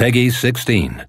Peggy 16.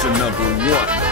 Listen, number one.